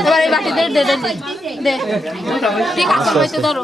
এবার এই বাটি দে দে দে দে ঠিক আছে হয়েছে ধরো।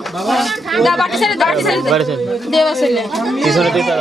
দা বাটি ছেড়ে দে বাটি ছেড়ে দে। দে। বাসলে পিছনে দিতে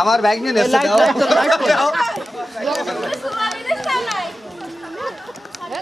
আমার ব্যাগ নিয়ে নেছে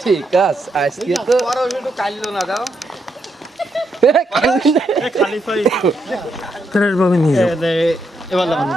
ঠিক আছে আজকে তো বড় না দাও। এবার লাগান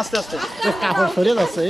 আস্তে আস্তে। কাপড় সরে যাচ্ছে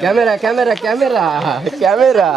ক্যামেরা ক্যামেরা ক্যামেরা ক্যামেরা।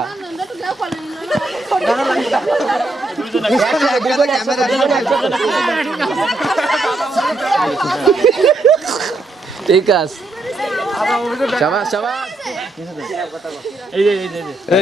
ঠিক আছে। সবাস সবাস।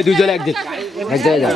দুজন একদিন এক জায়গায়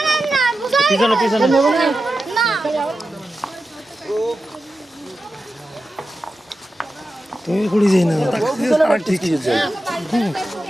পিছনে পিছনে। না।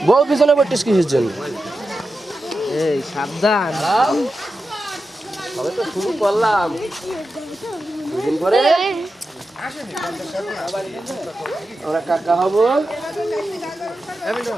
বউ পিছনে পড়তিস কিসের জন্য? এই সাবধান। সবে তো শুরু করলাম। দুদিন পরে আমরা কাকা হব হ্যাঁ বউ বলে দেবো এই বরণ করে এসো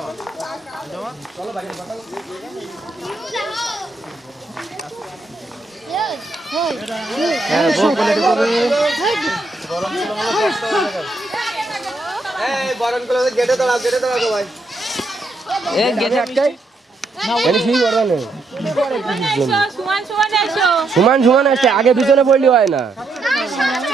সমান সমান আসছে আগে পিছনে পড়লি হয় না